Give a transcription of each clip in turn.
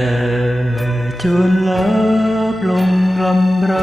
แดดจนลับลงลำไร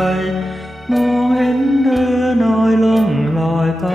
มองเห็นเรือน้อยลงลอยไป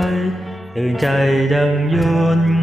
ตื่นใจดังยนต์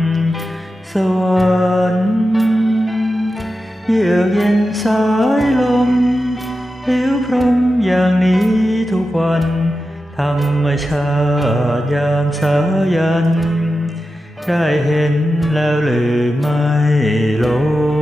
สวรรค์เยือกเย็นสายลมผิวพรมอย่างนี้ทุกวัน ธรรมชาติยามสายัน ได้เห็นแล้วหรือไม่ลง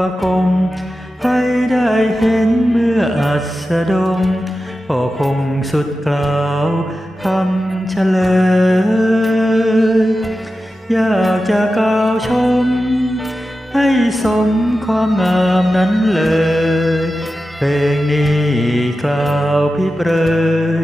ประกงใครได้เห็นเมื่ออัสดงก็คงสุดกล่าวคำเฉลย อยากจะกล่าวชม ให้สมความงามนั้นเลย เพลงนี้กล่าวพิเปรย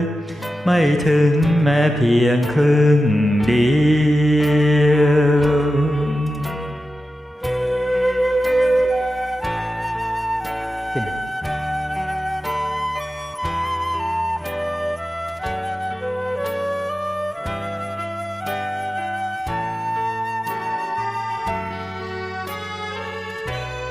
ไม่ถึงแม้เพียงครึ่งเดียว happiness.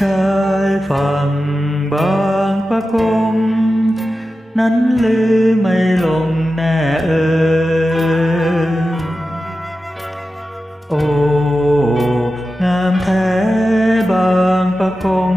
ชายฝั่งบางประกง นั้นลือไม่ลงแน่เอ่ยโอ้งามแท้บางประกง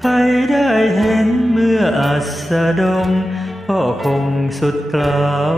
ใครได้เห็นเมื่ออัสดง ก็คงสุดกล่าว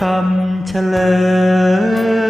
คำเฉลย